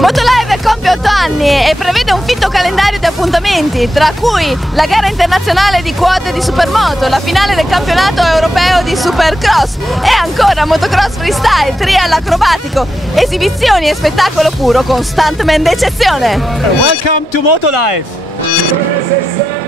Motolive compie 8 anni e prevede un fitto calendario di appuntamenti, tra cui la gara internazionale di quad di supermoto, la finale del campionato europeo di supercross e ancora motocross freestyle, trial acrobatico, esibizioni e spettacolo puro con stuntman d'eccezione. Welcome to Motolife!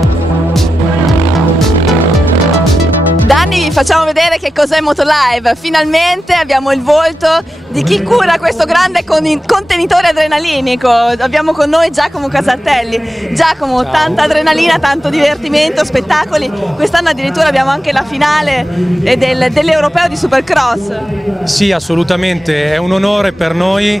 Facciamo vedere che cos'è Motolive, finalmente abbiamo il volto di chi cura questo grande con- contenitore adrenalinico. Abbiamo con noi Giacomo Casartelli. Giacomo, tanta adrenalina, tanto divertimento, spettacoli. Quest'anno addirittura abbiamo anche la finale eh, del- dell'Europeo di Supercross. Sì, assolutamente, è un onore per noi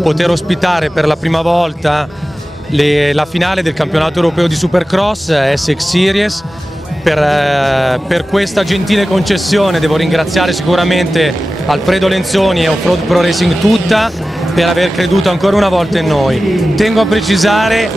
poter ospitare per la prima volta le- la finale del campionato europeo di Supercross eh, SX Series. Per, eh, per questa gentile concessione devo ringraziare sicuramente Alfredo Lenzoni e Offroad Pro Racing tutta per aver creduto ancora una volta in noi. Tengo a precisare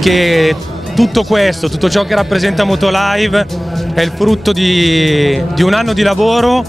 che tutto questo, tutto ciò che rappresenta Motolive è il frutto di, di un anno di lavoro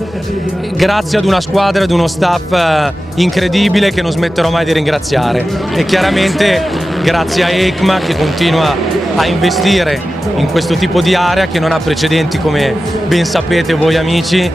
grazie ad una squadra e ad uno staff eh, incredibile che non smetterò mai di ringraziare e chiaramente grazie a ECMA che continua a investire in questo tipo di area che non ha precedenti come ben sapete voi amici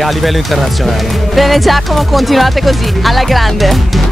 a livello internazionale. Bene Giacomo, continuate così, alla grande.